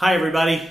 Hi, everybody.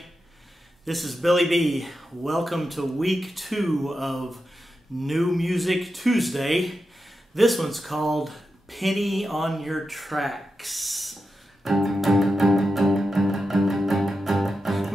This is Billy B. Welcome to week two of New Music Tuesday. This one's called Penny on Your Tracks. I'm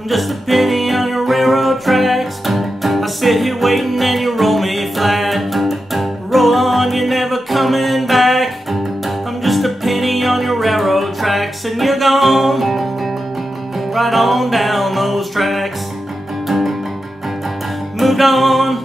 just a penny on your railroad tracks. I sit here waiting right on down those tracks. Moved on,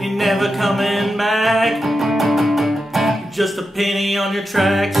you're never coming back. just a penny on your tracks.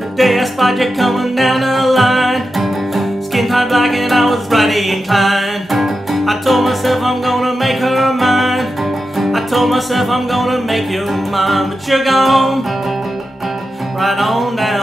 The day I spotted you coming down the line, skin tight black and I was righty inclined. I told myself I'm gonna make her mine. I told myself I'm gonna make you mine, but you're gone right on down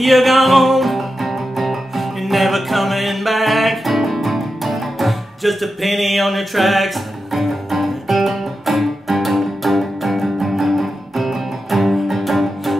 You're gone, you're never coming back. Just a penny on your tracks.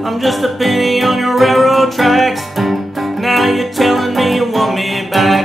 I'm just a penny on your railroad tracks. Now you're telling me you want me back.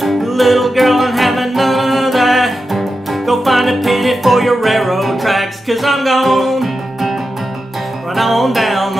Little girl, I'm having none of that. Go find a penny for your railroad tracks, cause I'm gone. Right on down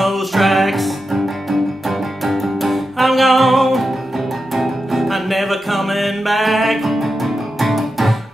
never coming back.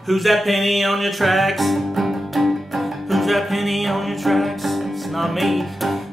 Who's that penny on your tracks? Who's that penny on your tracks? It's not me.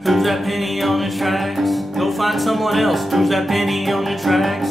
Who's that penny on your tracks? Go find someone else. Who's that penny on your tracks?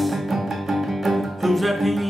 Who's that penny